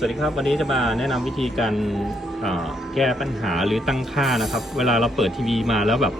สวัสดีครับวันนี้จะมาแนะนำวิธีการแก้ปัญหาหรือตั้งค่านะครับ เวลาเราเปิดทีวีมาแล้วแบบ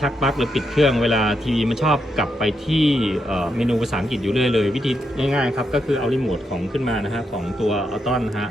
ชักปลั๊กหรือปิดเครื่องเวลาทีวีมันชอบกลับไปที่เมนูภาษาอังกฤษอยู่เรื่อยเลย วิธีง่ายๆครับก็คือเอารีโมทของขึ้นมานะฮะของตัวออตอนนะฮะ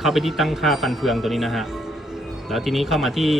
เข้าไปที่ตั้งค่าฟันเฟืองตัวนี้นะฮะแล้วทีนี้เข้ามาที่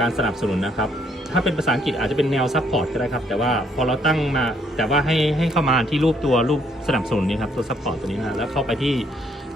การสนับสนุนนะครับ ถ้าเป็นภาษาอังกฤษอาจจะเป็นแนวซัพพอร์ตก็ได้ครับ แต่ว่าพอเราตั้งมา แต่ว่าให้ให้เข้ามาที่รูปตัวรูปสนับสนุนนี้ครับตัวซัพพอร์ตตัวนี้นะแล้วเข้าไปที่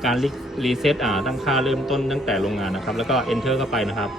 การรีเซ็ตอ่าตั้งค่าเริ่มต้นตั้งแต่โรงงานนะครับ แล้วก็ enter เข้าไปนะครับ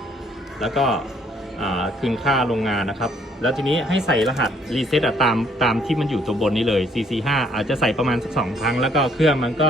แล้วก็อ่าคืนค่าโรงงานนะครับ แล้วทีนี้ให้ใส่รหัสรีเซ็ตตามตามที่มันอยู่ตัวบนนี้เลย CC5 อาจจะใส่ประมาณสักสองครั้ง แล้วก็เครื่องมันก็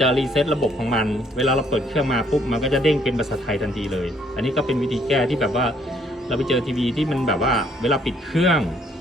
จะรีเซ็ตระบบของมัน เวลาเราเปิดเครื่องมาปุ๊บมันก็จะเด้งเป็นภาษาไทยทันทีเลย อันนี้ก็เป็นวิธีแก้ที่แบบว่า เราไปเจอทีวีที่มันแบบว่าเวลาปิดเครื่อง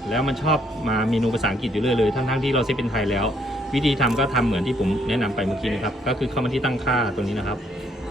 แล้วมันชอบมาเมนูภาษาอังกฤษอยู่เรื่อยเลยทั้งๆที่เราเซตเป็นไทยแล้ว วิธีทำก็ทำเหมือนที่ผมแนะนำไปเมื่อกี้นะครับก็คือเข้ามาที่ตั้งค่าตัวนี้นะครับ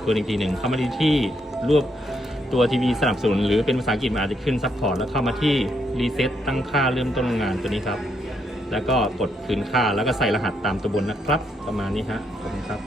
ตัวอีกทีหนึ่งเข้ามาที่ที่รวบตัวทีวีสนับสนุนหรือเป็นภาษาอังกฤษมันอาจจะขึ้นซัพพอร์ตแล้วเข้ามาที่รีเซ็ตตั้งค่าเริ่มต้นงงานตัวนี้ครับ แล้วก็กดคืนค่าแล้วก็ใส่รหัสตามตัวบนนะครับ ประมาณนี้ฮะขอบคุณครับ